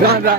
Rồi, rồi!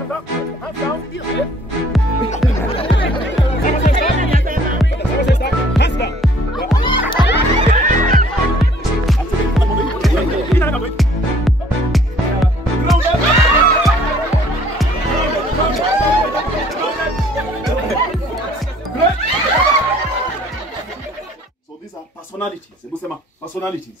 Personalities.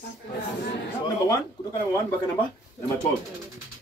So number one, kutoka number one mpaka number number 12.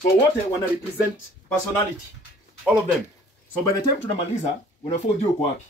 So wote wana represent personality. All of them. So by the time tunamaliza, unafaa ujue uko wapi.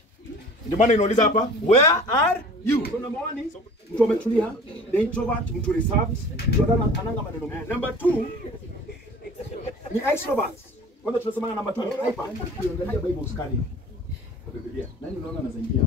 Ndio maana inauliza hapa, where are you? So number one mtu ametulia, the introvert, mtu reserved, mtu ananga maneno mengi. Number two ni extrovert. Kwanza tunasema number two ni hyper. Ukiangalia Bible usikali. Biblia. Nani unaona anazaingia?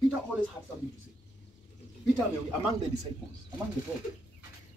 Peter always had something. Peter ame- among the disciples, among the twelve.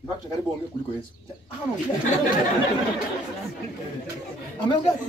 In fact, karibu ongea kuliko Yesu. Anaongea. Ameongea.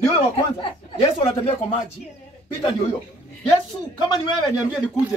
Ni wewe wa kwanza. Yesu anatembea kwa maji. Peter ndio huyo. Yesu, kama ni wewe niambie nikuje.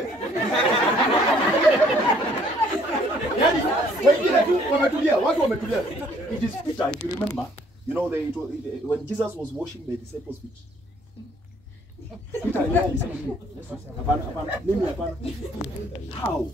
Yaani, wengine tu wametulia, watu wametulia. It is Peter, if you remember, you know, they, when Jesus was washing the disciples' feet, Peter yeye alisema nini? Yesu, hapana, hapana, mimi hapana. How?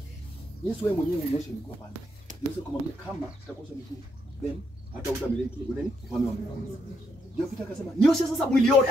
Yesu wewe mwenyewe unyoshe miguu hapana. Yesu kumwambia kama sitakuosha miguu, then hata utamiliki uneni ufalme wa mbinguni. Peter akasema, "Nioshe sasa mwili yote."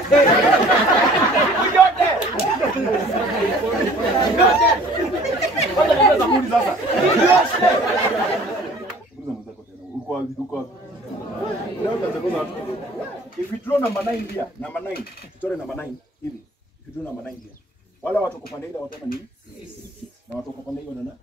Mwili yote. Wacha nianze zaburi sasa. Nioshe. Uliza mwenzako tena. Uko wapi? Uko wapi? Leo wapi? If we draw number 9 here, number 9, tuchore number 9 hivi. If you draw number 9 here. Kwa ile wataona nini? Na watoka pande hiyo wanaona?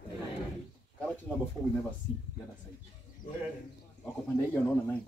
Character number 4 we never see the other side. Wako pande hiyo wanaona nine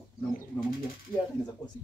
Unamwambia hii hata inaweza kuwa 6.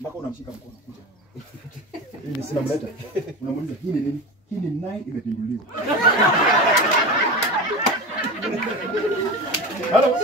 Mpaka unamshika mkono kuja. Hii ni sinamleta. Unamuuliza hii ni nini? Hii ni nine imepinduliwa. Hello.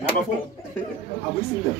Number four. Have we seen them?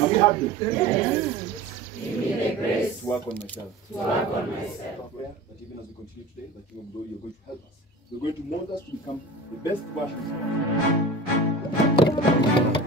Have we had them? To work on myself. To work on myself. Prayer that even as we continue today, that you of glory, you're going to help us. You're going to mold us to become the best versions.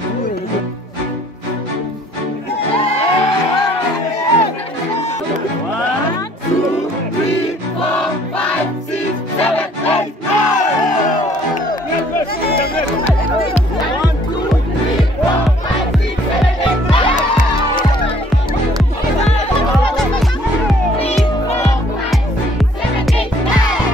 Thank you.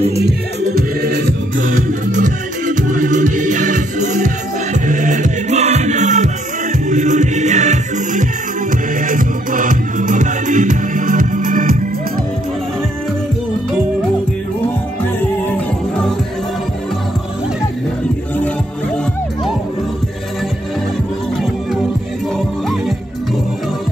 Today,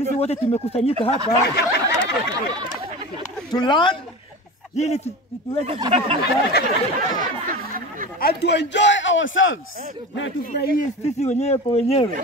sisi wote tumekusanyika hapa. To learn? Ili tu- tu- tuweze kujifunza. And to enjoy ourselves. na tufurahie sisi wenyewe kwa wenyewe.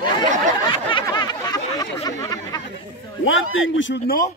One thing we should know.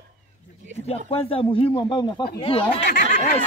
Kitu ya kwanza muhimu ambayo unafaa kujua, yes,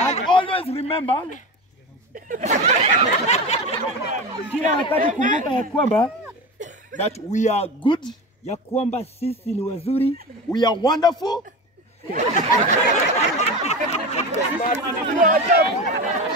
and always remember. Kila wakati kumbuka ya kwamba that we are good, ya kwamba sisi ni wazuri, we are wonderful,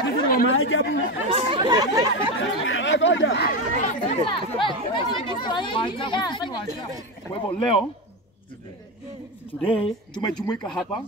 sisi ni wa maajabu. Kwa hivyo leo Today tumejumuika hapa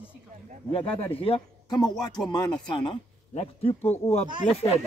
we are gathered here kama watu wa maana sana like people who are blessed.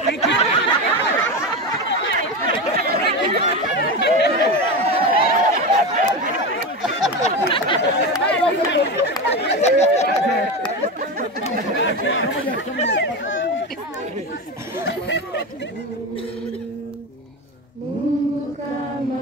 Mungu kama